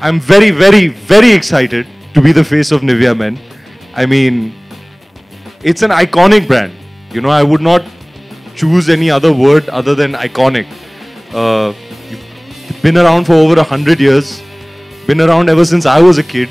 I'm very, very, very excited to be the face of Nivea Men. I mean, it's an iconic brand. You know, I would not choose any other word other than iconic. Uh, you've been around for over a hundred years. Been around ever since I was a kid.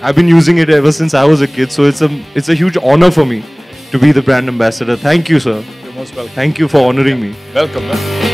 I've been using it ever since I was a kid. So it's a it's a huge honor for me to be the brand ambassador. Thank you, sir. You're most welcome. Thank you for honoring me. Welcome. man.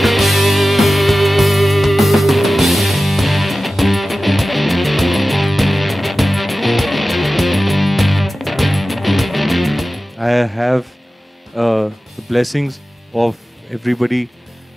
I have uh, the blessings of everybody,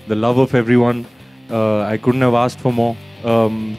the love of everyone. Uh, I couldn't have asked for more. Um,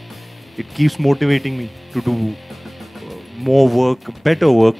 it keeps motivating me to do uh, more work, better work,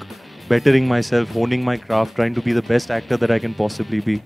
bettering myself, honing my craft, trying to be the best actor that I can possibly be,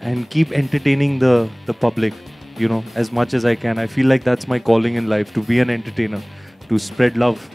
and keep entertaining the the public. You know, as much as I can. I feel like that's my calling in life to be an entertainer, to spread love.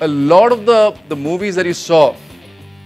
a lot of the, the movies that you saw,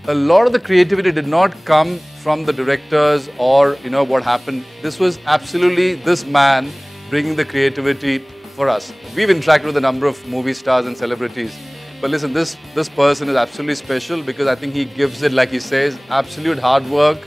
a lot of the creativity did not come from the directors or you know what happened. This was absolutely this man bringing the creativity for us. We've interacted with a number of movie stars and celebrities, but listen, this this person is absolutely special because I think he gives it like he says, absolute hard work,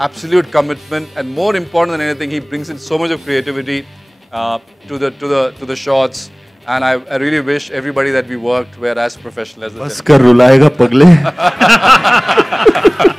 absolute commitment, and more important than anything, he brings in so much of creativity uh, to the to the to the shots. And I, I really wish everybody that we worked were as professional as Oscar Rulaega Pagle.